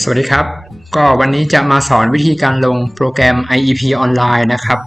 สวัสดีครับ ก็วันนี้จะมาสอนวิธีการลงโปรแกรม IEP ออนไลน์นะครับ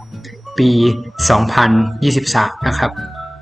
ปี 2023 นะครับ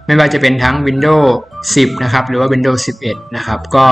ไม่ว่าจะเป็นทั้ง Windows 10 นะครับ หรือว่า Windows 11 นะครับ ก็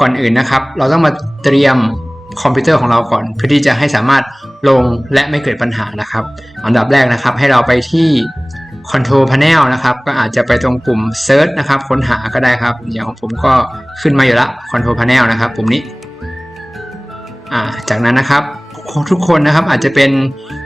ก่อนอื่นนะครับ เราต้องมาเตรียมคอมพิวเตอร์ของเราก่อน เพื่อที่จะให้สามารถลงและไม่เกิดปัญหานะครับ อันดับแรกนะครับ ให้เราไปที่ Control Panel นะครับ ก็อาจจะไปตรงปุ่ม Search นะครับ ค้นหาก็ได้ครับ อย่างของผมก็ขึ้นมาอยู่ละ Control Panel นะครับ ปุ่มนี้ อ่าจากนั้นนะครับทุกคนนะครับอาจจะเป็น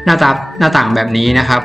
หน้าตาหน้าต่างแบบนี้นะครับ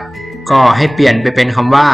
ก็ให้เปลี่ยนไปเป็นคำว่า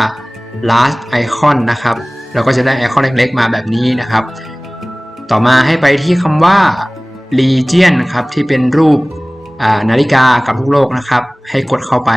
last icon นะครับ เราก็จะได้ไอคอนเล็กๆมาแบบนี้นะครับ ต่อมาให้ไปที่คำว่า region ครับที่เป็นรูปนาฬิกากับลูกโลกนะครับ ให้กดเข้าไป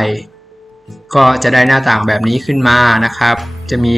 ก็จะได้หน้าต่างแบบนี้ขึ้นมานะครับ จะมี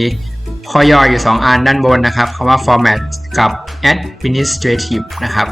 ข้อย่อยอยู่ 2 อันด้านบนนะครับคำว่า format กับ administrative นะครับ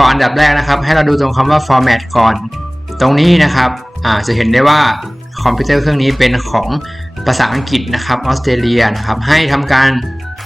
ก็อันดับแรกนะครับ ให้เราดูตรงคำว่า format ก่อน ตรงนี้นะครับจะเห็นได้ว่าคอมพิวเตอร์เครื่องนี้เป็นของภาษาอังกฤษนะครับออสเตรเลียนะครับให้ทำการ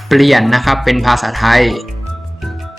เปลี่ยนนะครับเป็นภาษาไทย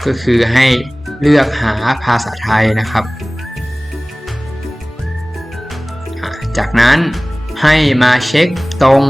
ก็คือให้เลือกหาภาษาไทยนะครับ จากนั้นให้มาเช็คตรง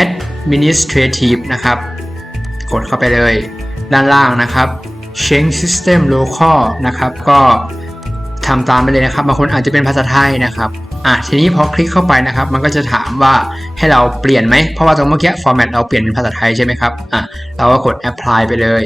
administrative นะครับ กดเข้าไปเลยด้านล่างนะครับ change system local นะครับ ก็ทำตามไปเลยนะครับบางคนอาจจะเป็นภาษาไทยนะครับอะทีนี้พอคลิกเข้าไปนะครับ มันก็จะถามว่าให้เราเปลี่ยนไหม เพราะว่าตรงเมื่อกี้ format เราเปลี่ยนเป็นภาษาไทยใช่ไหมครับอะเราก็กด apply ไปเลย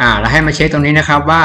อ่าแล้วให้มาเช็คตรงนี้นะครับว่า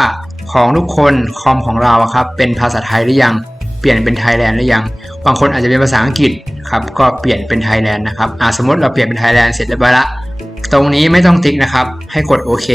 ของทุกคนคอมของเราครับเป็นภาษาไทยหรือยังเปลี่ยนเป็นไทยแลนด์หรือยังบางคนอาจจะเป็นภาษาอังกฤษครับก็เปลี่ยนเป็นไทยแลนด์นะครับอ่าสมมติเราเปลี่ยนเป็นไทยแลนด์เสร็จเรียบร้อยละตรงนี้ไม่ต้องติ๊กนะครับ ให้กดโอเค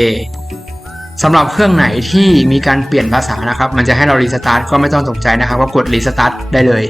สำหรับเครื่องไหนที่มีการเปลี่ยนภาษานะครับ มันจะให้เรารีสตาร์ทก็ไม่ต้องตกใจนะครับว่ากดรีสตาร์ทได้เลย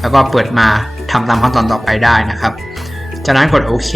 แล้วก็เปิดมาทำตามขั้นตอนต่อไปได้นะครับ จากนั้นกดโอเค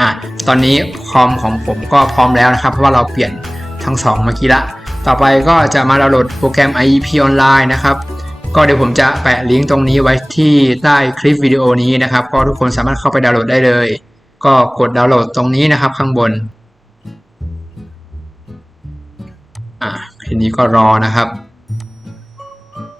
อะตอนนี้คอมของผมก็พร้อมแล้วนะครับ เพราะว่าเราเปลี่ยนทั้งสองเมื่อกี้ละ ต่อไปก็จะมาดาวน์โหลดโปรแกรม IEP ออนไลน์นะครับ ก็เดี๋ยวผมจะแปะลิงก์ตรงนี้ไว้ที่ใต้คลิปวิดีโอนี้นะครับ ก็ทุกคนสามารถเข้าไปดาวน์โหลดได้เลย ก็กดดาวน์โหลดตรงนี้นะครับข้างบน อ่าทีนี้ก็รอนะครับ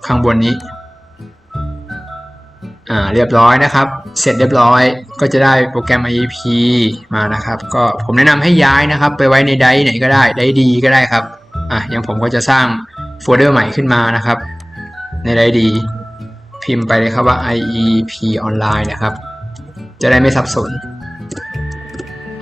ข้างบนนี้ อ่า เรียบร้อยนะครับ เสร็จเรียบร้อย ก็จะได้โปรแกรม IEP มานะครับ ก็ผมแนะนำให้ย้ายนะครับ ไปไว้ในไดร์ไหนก็ได้ไดร์ดีก็ได้ครับ อะอย่างผมก็จะสร้างโฟลเดอร์ใหม่ขึ้นมานะครับ ในไดร์ดี พิมพ์ไปเลยครับว่า IEP ออนไลน์นะครับ จะได้ไม่สับสน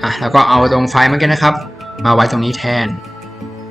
อะแล้วก็เอาตรงไฟล์เมื่อกี้นะครับ มาไว้ตรงนี้แทน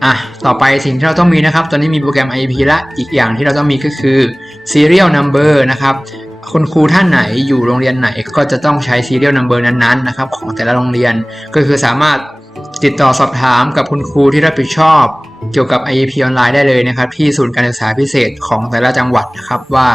อะ ต่อไปสิ่งที่เราต้องมีนะครับ ตอนนี้มีโปรแกรม IEP ละอีกอย่างที่เราต้องมีก็คือ serial number นะครับคุณครูท่านไหนอยู่โรงเรียนไหนก็จะต้องใช้ serial number นั้นๆนะครับของแต่ละโรงเรียนก็คือสามารถ ติดต่อสอบถามกับคุณครูที่รับผิดชอบ เกี่ยวกับ IEP ออนไลน์ได้เลยนะครับ ที่ศูนย์การศึกษาพิเศษของแต่ละจังหวัดนะครับ ว่า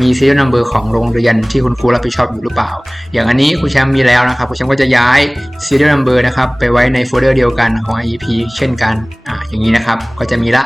มี serial number ของโรงเรียนที่คุณครูรับผิดชอบอยู่หรือเปล่า อย่างอันนี้ครูแชมป์มีแล้วนะครับครูแชมป์ก็จะย้าย serial number นะครับไปไว้ในโฟลเดอร์เดียวกันของ IEP เช่นกันอ่าอย่างนี้นะครับก็จะมีละ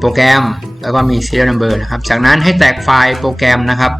โปรแกรมแล้วก็มี serial number นะครับ จากนั้นให้แตกไฟล์โปรแกรมนะครับ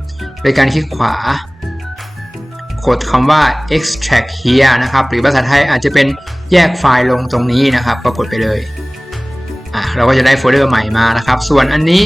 โดยการคลิกขวา กดคำว่า extract here นะครับ หรือภาษาไทยอาจจะเป็นแยกไฟล์ลงตรงนี้นะครับ ก็กดไปเลยอะเราก็จะได้โฟลเดอร์ใหม่มานะครับ ส่วนอันนี้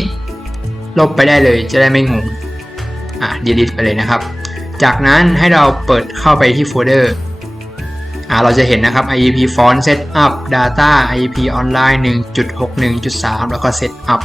ลบไปได้เลยจะได้ไม่งงอะ delete ไปเลยนะครับ จากนั้นให้เราเปิดเข้าไปที่โฟลเดอร์อ่าเราจะเห็นนะครับ IEP font setup data IEP online 1.61.3 แล้วก็ setup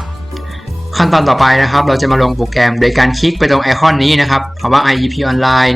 ขั้นตอนต่อไปนะครับ เราจะมาลงโปรแกรมโดยการคลิกไปตรงไอคอนนี้นะครับคำว่า IEP online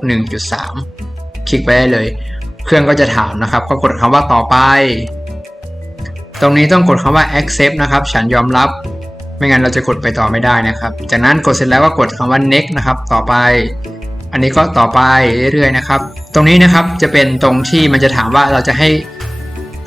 1.61.3 คลิกไปได้เลย เครื่องก็จะถามนะครับ ก็กดคำว่าต่อไป ตรงนี้ต้องกดคำว่า accept นะครับ ฉันยอมรับ ไม่งั้นเราจะกดไปต่อไม่ได้นะครับ จากนั้นกดเสร็จแล้วก็กดคำว่า next นะครับ ต่อไป อันนี้ก็ต่อไปเรื่อยๆนะครับ ตรงนี้นะครับจะเป็นตรงที่มันจะถามว่าเราจะให้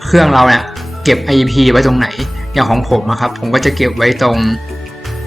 เครื่องเราเนี่ยเก็บ IEP ไว้ตรงไหน อย่างของผมนะครับ ผมก็จะเก็บไว้ตรง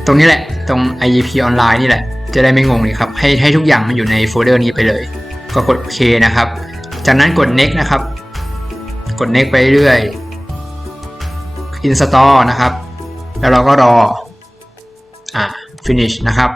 ตรงนี้แหละ ตรง IEP ออนไลน์นี่แหละ จะได้ไม่งงเลยครับ ให้ให้ทุกอย่างมันอยู่ในโฟลเดอร์นี้ไปเลย ก็กดโอเคนะครับ จากนั้นกด next นะครับ กด next ไปเรื่อย install นะครับ แล้วเราก็รอ อ่า finish นะครับ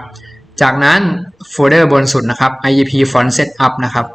จากนั้นโฟลเดอร์บนสุดนะครับ IEP font setup นะครับ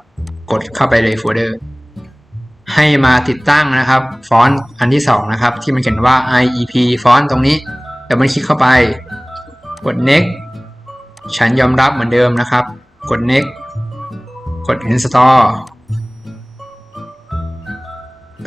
กดเข้าไปเลยโฟลเดอร์ ให้มาติดตั้งนะครับ ฟอนต์อันที่ 2 นะครับ ที่มันเขียนว่า IEP ฟอนต์ตรงนี้เดี๋ยวมันคลิกเข้าไป กด next ฉันยอมรับเหมือนเดิมนะครับ กด next กด install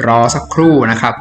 รอสักครู่นะครับ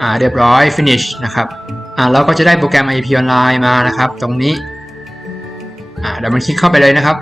อ่าเรียบร้อย finish นะครับ อ่าเราก็จะได้โปรแกรม IP Online มานะครับ ตรงนี้อ่าเดี๋ยวมันคลิกเข้าไปเลยนะครับ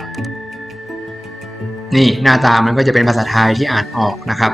นี่หน้าตามันก็จะเป็นภาษาไทยที่อ่านออกนะครับ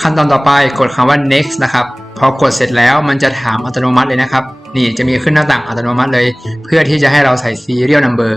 ขั้นตอนต่อไปกดคำว่า next นะครับพอกดเสร็จแล้วมันจะถามอัตโนมัติเลยนะครับ นี่จะมีขึ้นหน้าต่างอัตโนมัติเลย เพื่อที่จะให้เราใส่ serial number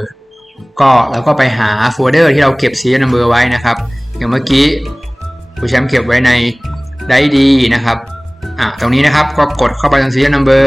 ก็เราก็ไปหาโฟลเดอร์ที่เราเก็บ serial number ไว้นะครับ อย่างเมื่อกี้ผู้แชมป์เก็บไว้ในไดดีนะครับอะตรงนี้นะครับก็กดเข้าไปตรง serial number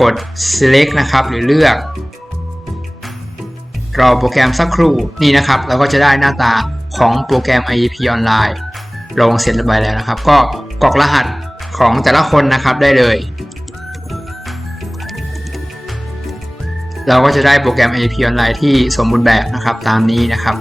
กด select นะครับ หรือเลือก รอโปรแกรมสักครู่นี่นะครับ เราก็จะได้หน้าตาของโปรแกรม IEP ออนไลน์ลงเสร็จเรียบร้อยแล้วนะครับ ก็กรอกรหัสของแต่ละคนนะครับได้เลย เราก็จะได้โปรแกรม IEP ออนไลน์ที่สมบูรณ์แบบนะครับตามนี้นะครับ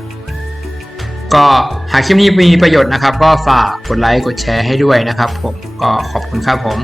ก็หากคลิปนี้มีประโยชน์นะครับ ก็ฝากกดไลค์กดแชร์ให้ด้วยนะครับผมก็ขอบคุณครับผม